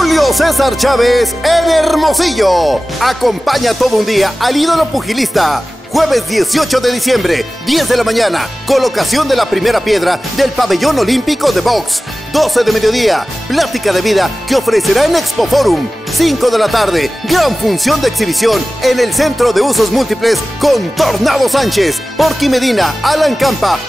Julio César Chávez en Hermosillo. Acompaña todo un día al ídolo pugilista. Jueves 18 de diciembre, 10 de la mañana, colocación de la primera piedra del pabellón olímpico de box. 12 de mediodía, plática de vida que ofrecerá en Expo Forum. 5 de la tarde, gran función de exhibición en el Centro de Usos Múltiples con Tornado Sánchez, Porky Medina, Alan Campa,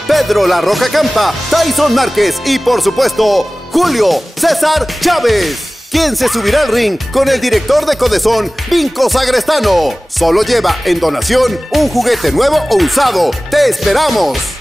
Pedro La Roca Campa, Tyson Márquez y por supuesto, Julio César Chávez. ¿Quién se subirá al ring con el director de Codezón, Vinco Sagrestano? Solo lleva en donación un juguete nuevo o usado. ¡Te esperamos!